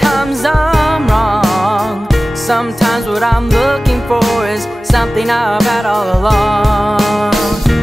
sometimes I'm wrong. Sometimes what I'm looking for is something I've had all along.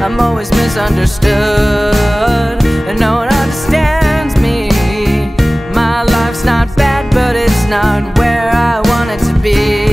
I'm always misunderstood, and no one understands me. My life's not bad, but it's not where I want it to be.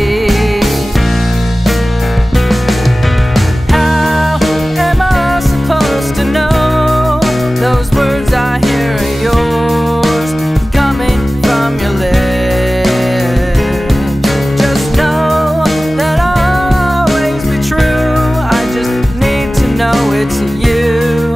Know it's you.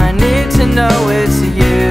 I need to know it's you.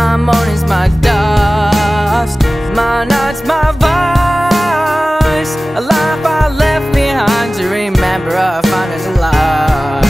My morning's my dust, my night's my vice. A life I left behind to remember I find is a lie.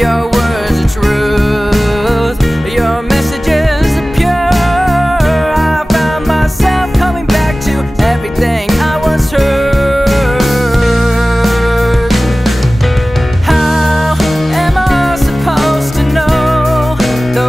Your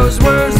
those words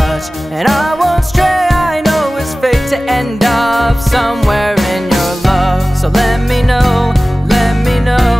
touch. And I won't stray, I know it's fate to end up somewhere in your love. So let me know, let me know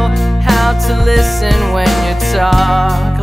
how to listen when you talk.